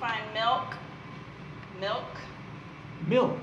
find milk? Milk? Milk.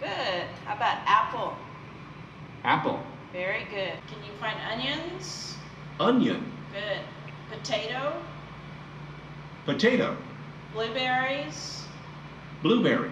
Good. How about apple? Apple. Very good. Can you find onions? Onion. Good. Potato? Potato. Blueberries? Blueberry.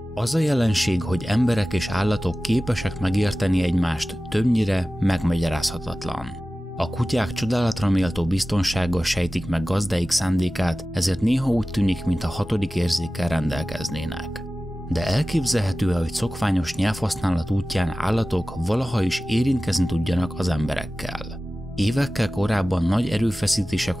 Az a jelenség, hogy emberek és állatok képesek megérteni egymást, többnyire megmagyarázhatatlan. A kutyák csodálatra méltó biztonsággal sejtik meg gazdáik szándékát, ezért néha úgy tűnik, mint a hatodik érzékkel rendelkeznének. De elképzelhető hogy szokványos nyelvhasználat útján állatok valaha is érintkezni tudjanak az emberekkel. Évekkel korábban nagy erőfeszítések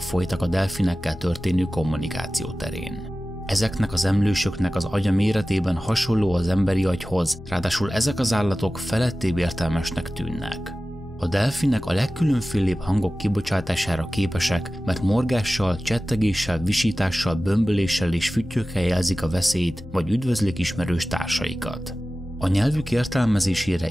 folytak a delfinekkel történő kommunikáció terén. Ezeknek az emlősöknek az agya méretében hasonló az emberi agyhoz, ráadásul ezek az állatok felettébb értelmesnek tűnnek. A delfinek a legkülönfélébb hangok kibocsátására képesek, mert morgással, csettegéssel, visítással, bömböléssel és füttyökkel jelzik a veszélyt, vagy üdvözlik ismerős társaikat. A nyelvük értelmezésére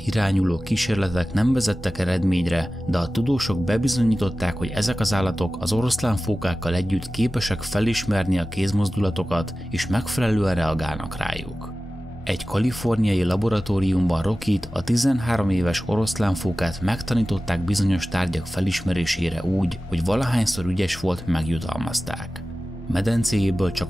irányuló kísérletek nem vezettek eredményre, de a tudósok bebizonyították, hogy ezek az állatok az oroszlánfókákkal együtt képesek felismerni a kézmozdulatokat és megfelelően reagálnak rájuk. Egy kaliforniai laboratóriumban Rokit, a 13 éves oroszlánfókát megtanították bizonyos tárgyak felismerésére úgy, hogy valahányszor ügyes volt, megjutalmazták. Medencéjéből csak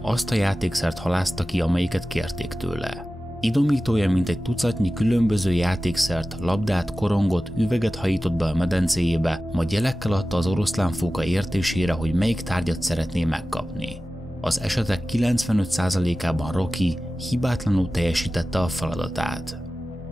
azt a játékszert halázta ki, amelyiket kérték tőle. Idomítója mint egy tucatnyi különböző játékszert, labdát, korongot, üveget hajított be a medencéjébe, majd jelekkel adta az oroszlánfóka értésére, hogy melyik tárgyat szeretné megkapni. Az esetek 95%-ában Rocky hibátlanul teljesítette a feladatát.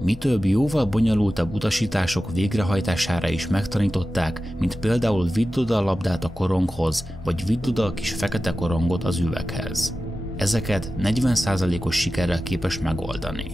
Mi több jóval bonyolultabb utasítások végrehajtására is megtanították, mint például vidd oda a labdát a koronghoz, vagy vidd oda a kis fekete korongot az üveghez. Ezeket 40%-os sikerrel képes megoldani.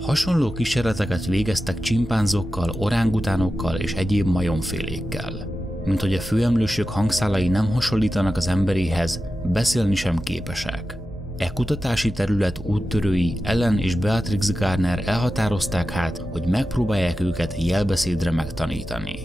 Hasonló kísérleteket végeztek csimpánzokkal, orángutánokkal és egyéb majomfélékkel. Mint hogy a főemlősök hangszálai nem hasonlítanak az emberéhez, beszélni sem képesek. E kutatási terület úttörői Ellen és Beatrix Garner elhatározták hát, hogy megpróbálják őket jelbeszédre megtanítani.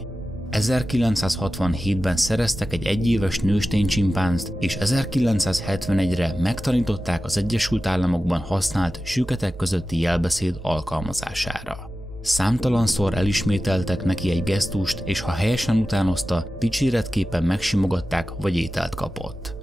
1967-ben szereztek egy egyéves nőstény csimpánzt, és 1971-re megtanították az Egyesült Államokban használt süketek közötti jelbeszéd alkalmazására. Számtalanszor elismételtek neki egy gesztust, és ha helyesen utánozta, dicséretképpen megsimogatták vagy ételt kapott.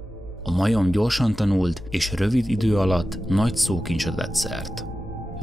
A majom gyorsan tanult, és rövid idő alatt nagy szókincsot vett szert.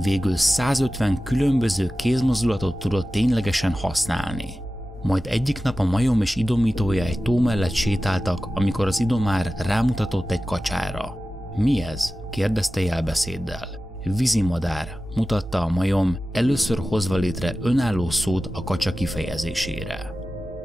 Végül 150 különböző kézmozdulatot tudott ténylegesen használni. Majd egyik nap a majom és idomítója egy tó mellett sétáltak, amikor az idomár rámutatott egy kacsára. Mi ez? kérdezte jelbeszéddel. Vízimadár, mutatta a majom, először hozva létre önálló szót a kacsa kifejezésére.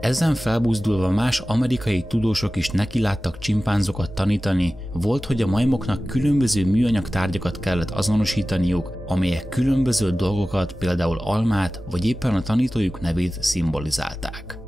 Ezen felbuzdulva más amerikai tudósok is nekiláttak csimpánzokat tanítani, volt, hogy a majmoknak különböző műanyag tárgyakat kellett azonosítaniuk, amelyek különböző dolgokat, például almát, vagy éppen a tanítójuk nevét szimbolizálták.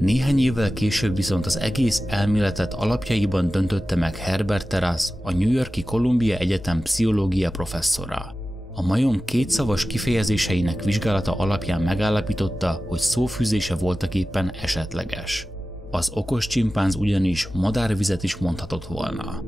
Néhány évvel később viszont az egész elméletet alapjaiban döntötte meg Herbert Terrace, a New Yorki Columbia Egyetem pszichológia professzora. A majom kétszavas kifejezéseinek vizsgálata alapján megállapította, hogy szófűzése voltak éppen esetleges. Az okos csimpánz ugyanis madárvizet is mondhatott volna.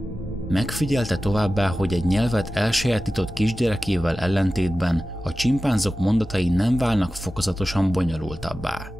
Megfigyelte továbbá, hogy egy nyelvet elsajátított kisgyerekével ellentétben a csimpánzok mondatai nem válnak fokozatosan bonyolultabbá.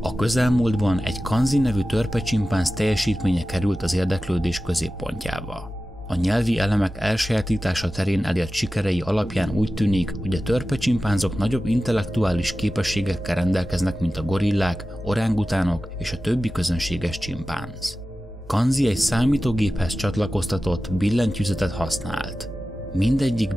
A közelmúltban egy kanzi nevű törpecsimpánz teljesítménye került az érdeklődés középpontjába. A nyelvi elemek elsajátítása terén elért sikerei alapján úgy tűnik, hogy a törpecsimpánzok nagyobb intellektuális képességekkel rendelkeznek, mint a gorillák, orángutánok és a többi közönséges csimpánz. Kanzi egy számítógéphez csatlakoztatott billentyűzetet használt. Mindegyik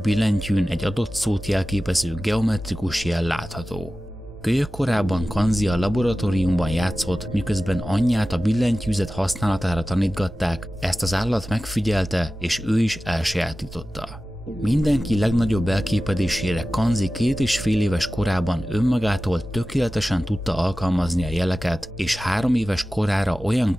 billentyűn egy adott szót jelképező geometrikus jel látható. Kölyök korában Kanzi a laboratóriumban játszott, miközben anyját a billentyűzet használatára tanítgatták, ezt az állat megfigyelte, és ő is elsajátította. Mindenki legnagyobb elképedésére Kanzi két és fél éves korában önmagától tökéletesen tudta alkalmazni a jeleket, és három éves korára olyan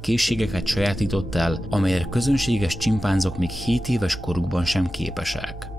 készségeket sajátított el, amelyek közönséges csimpánzok még 7 éves korukban sem képesek.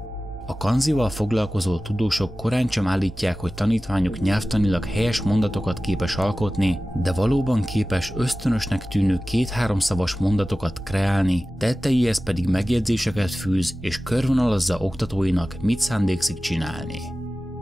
A kanzival foglalkozó tudósok korán sem állítják, hogy tanítványuk nyelvtanilag helyes mondatokat képes alkotni, de valóban képes ösztönösnek tűnő két-három szavas mondatokat kreálni, tetteihez pedig megjegyzéseket fűz és körvonalazza oktatóinak, mit szándékszik csinálni.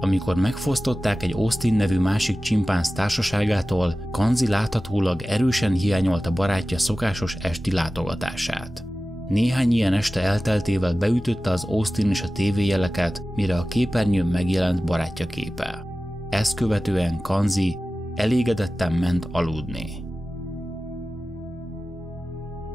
Amikor megfosztották egy Austin nevű másik csimpánz társaságától, Kanzi láthatólag erősen hiányolta barátja szokásos esti látogatását. Néhány ilyen este elteltével beütötte az Austin és a tévéjeleket, mire a képernyőn megjelent barátja képe. Ezt követően Kanzi elégedetten ment aludni.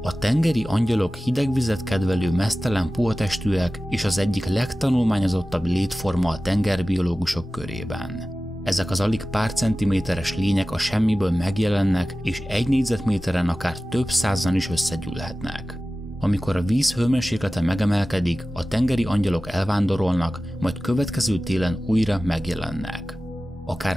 A tengeri angyalok hidegvizet kedvelő mesztelen puhatestűek és az egyik legtanulmányozottabb létforma a tengerbiológusok körében. Ezek az alig pár centiméteres lények a semmiből megjelennek, és egy négyzetméteren akár több százan is összegyűlhetnek. Amikor a víz hőmérséklete megemelkedik, a tengeri angyalok elvándorolnak, majd következő télen újra megjelennek. Akár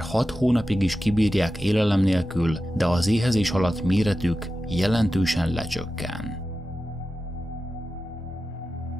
hat hónapig is kibírják élelem nélkül, de az éhezés alatt méretük jelentősen lecsökken.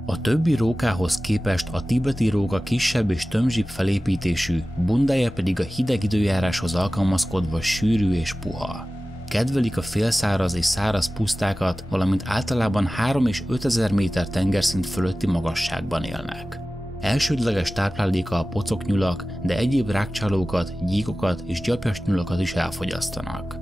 A többi rókához képest a tibeti róka kisebb és tömzsibb felépítésű, bundája pedig a hideg időjáráshoz alkalmazkodva sűrű és puha. Kedvelik a félszáraz és száraz pusztákat, valamint általában 3 és 5 ezer méter tengerszint fölötti magasságban élnek. Elsődleges tápláléka a pocoknyulak, de egyéb rákcsálókat, gyíkokat és gyapjas nyulakat is elfogyasztanak.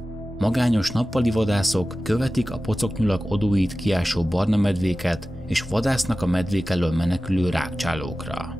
Magányos nappali vadászok követik a pocoknyulak odóit kiásó barna medvéket, és vadásznak a medvék elől menekülő rákcsálókra.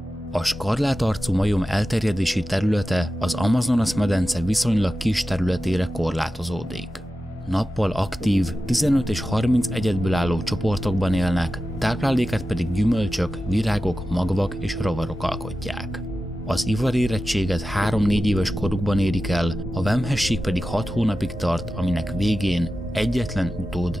A skarlátarcú majom elterjedési területe az Amazonas medence viszonylag kis területére korlátozódik. Nappal aktív, 15 és 30 egyedből álló csoportokban élnek, tápláléket pedig gyümölcsök, virágok, magvak és rovarok alkotják. Az ivarérettséget 3-4 éves korukban érik el, a vemhesség pedig 6 hónapig tart, aminek végén egyetlen utód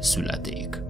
születik.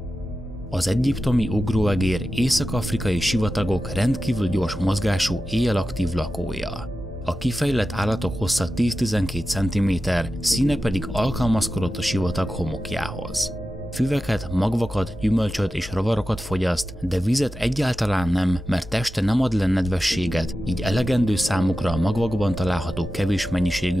Az egyiptomi ugróegér észak-afrikai sivatagok rendkívül gyors mozgású éjjel aktív lakója. A kifejlett állatok hossza 10-12 cm, színe pedig alkalmazkodott a sivatag homokjához. Füveket, magvakat, gyümölcsöt és rovarokat fogyaszt, de vizet egyáltalán nem, mert teste nem ad le nedvességet, így elegendő számukra a magvakban található kevés mennyiségű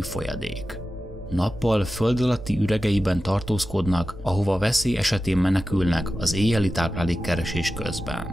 folyadék. Nappal föld alatti üregeiben tartózkodnak, ahova veszély esetén menekülnek az éjjeli táplálékkeresés közben.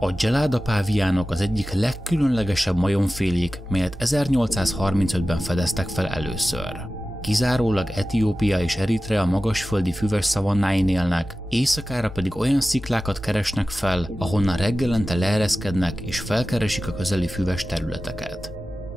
A geláda páviánok az egyik legkülönlegesebb majomfélék, melyet 1835-ben fedeztek fel először. Kizárólag Etiópia és Eritrea magasföldi füves szavannáin élnek, éjszakára pedig olyan sziklákat keresnek fel, ahonnan reggelente leereszkednek és felkeresik a közeli füves területeket.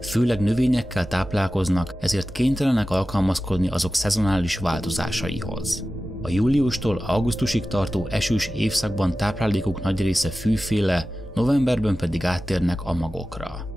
Főleg növényekkel táplálkoznak, ezért kénytelenek alkalmazkodni azok szezonális változásaihoz. A júliustól augusztusig tartó esős évszakban táplálékuk nagy része fűféle, novemberben pedig áttérnek a magokra.